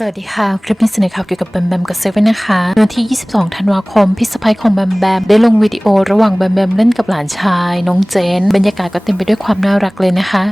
สวัสดีค่ะ คลิปนี้เสนอข่าวเกี่ยวกับแบมแบมกับเซเว่นนะคะเมื่อที่ 22 ธันวาคม พี่สะพ้ยของแบมแบมได้ลงวิดีโอระหว่างแบมแบมเล่นกับหลานชาย น้องเจน บรรยากาศก็เต็มไปด้วยความน่ารักเลยนะคะ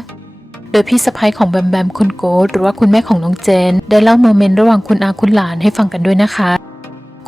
โดยพี่สะพ้ยของแบมแบมคุณโกดหรือว่าคุณแม่ของน้องเจน ได้เล่าโมเมนต์ระหว่างคุณอาคุณหลานให้ฟังกันด้วยนะคะ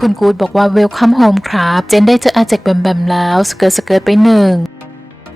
คุณกูดบอกว่าเวลคัมโฮมครับ เจนได้เจออาเจกแบมแบมแล้วสเกิร์ตสเกิร์ตไปหนึ่ง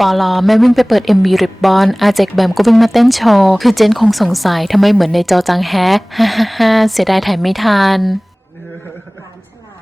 ปอลอแม่วิ่งไปเปิด MV ริบบอนอาเจกแบมก็วิ่งมาเต้นโชว์ คือเจนคงสงสัยทำไมเหมือนในจอจังแฮฮ่าฮ่าฮ่าเสียดายถ่ายไม่ทันหลานฉลาด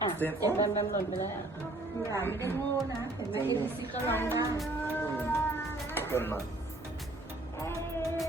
อะเจ็เจ็บบมันมันหล่นไปแล้วอะหลานไม่ได้โง่นะเห็นไหมเอ็นซีก็ร้องได้เกินมา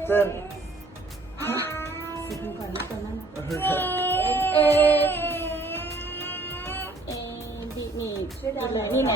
เส้นสิบก่อนนะตอนนั้นนะเอเอบีนี่ช่วยดันเลยนี่ไง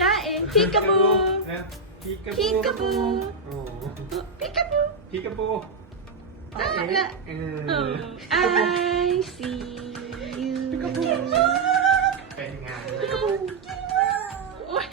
จ้าเองพิกาบูพีกาพิกาบูโอ้พิกาบูพีกาบูจ้าละเอเอออ I see you เป็นงานโอ้ย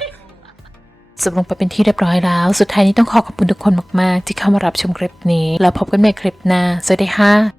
จบลงไปเป็นที่เรียบร้อยแล้ว สุดท้ายนี้ต้องขอขอบคุณทุกคนมาก ๆ ที่เข้ามารับชมคลิปนี้ แล้วพบกันใหม่คลิปหน้า สวัสดีค่ะ